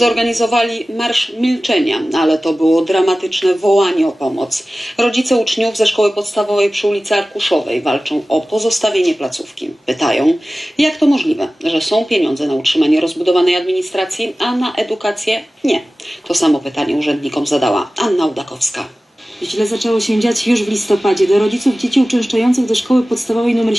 zorganizowali Marsz Milczenia, ale to było dramatyczne wołanie o pomoc. Rodzice uczniów ze szkoły podstawowej przy ulicy Arkuszowej walczą o pozostawienie placówki. Pytają, jak to możliwe, że są pieniądze na utrzymanie rozbudowanej administracji, a na edukację nie. To samo pytanie urzędnikom zadała Anna Udakowska. Źle zaczęło się dziać już w listopadzie. Do rodziców dzieci uczęszczających do szkoły podstawowej nr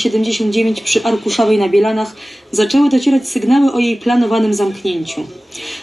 79 przy Arkuszowej na Bielanach zaczęły docierać sygnały o jej planowanym zamknięciu.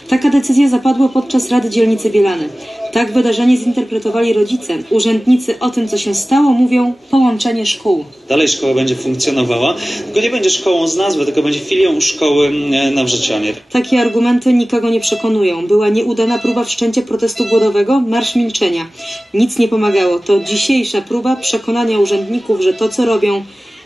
Taka decyzja zapadła podczas Rady Dzielnicy Bielany. Tak wydarzenie zinterpretowali rodzice. Urzędnicy o tym, co się stało, mówią połączenie szkół. Dalej szkoła będzie funkcjonowała, tylko nie będzie szkołą z nazwy, tylko będzie filią szkoły e, na Wrzecianie. Takie argumenty nikogo nie przekonują. Była nieudana próba wszczęcia protestu głodowego, marsz milczenia. Nic nie pomagało. To dzisiejsza próba przekonania urzędników, że to, co robią,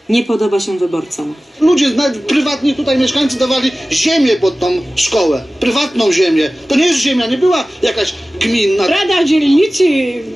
nie podoba się wyborcom. Ludzie nawet prywatnie tutaj mieszkańcy dawali ziemię pod tą szkołę. Prywatną ziemię. To nie jest ziemia, nie była jakaś gminna. Rada Dzielnicy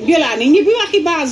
Bielany nie była chyba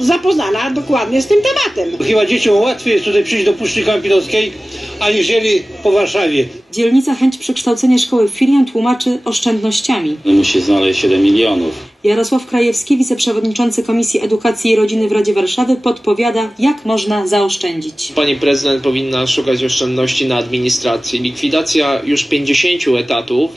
zapoznana dokładnie z tym tematem. Chyba dzieciom łatwiej jest tutaj przyjść do Puszczy Kampinoskiej, aniżeli po Warszawie. Dzielnica chęć przekształcenia szkoły w filię tłumaczy oszczędnościami. Musi znaleźć 7 milionów. Jarosław Krajewski, wiceprzewodniczący Komisji Edukacji i Rodziny w Radzie Warszawy, podpowiada, jak można zaoszczędzić. Pani prezydent powinna szukać oszczędności na administracji. Likwidacja już 50 etatów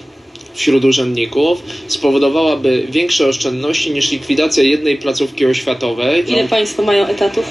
wśród urzędników spowodowałaby większe oszczędności niż likwidacja jednej placówki oświatowej. Ile Państwo mają etatów?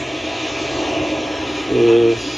Yy,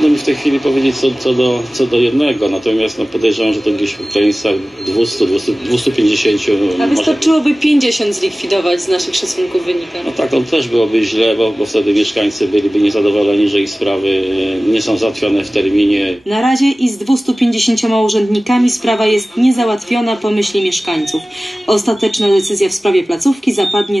Trudno mi w tej chwili powiedzieć co, co, do, co do jednego, natomiast no podejrzewam, że to gdzieś w granicach 200, 200 250. A wystarczyłoby 50 zlikwidować z naszych szacunków wynika. No tak, to też byłoby źle, bo, bo wtedy mieszkańcy byliby niezadowoleni, że ich sprawy e, nie są załatwione w terminie. Na razie i z 250 urzędnikami sprawa jest niezałatwiona po myśli mieszkańców. Ostateczna decyzja w sprawie placówki zapadnie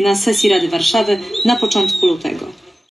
na sesji Rady Warszawy na początku lutego.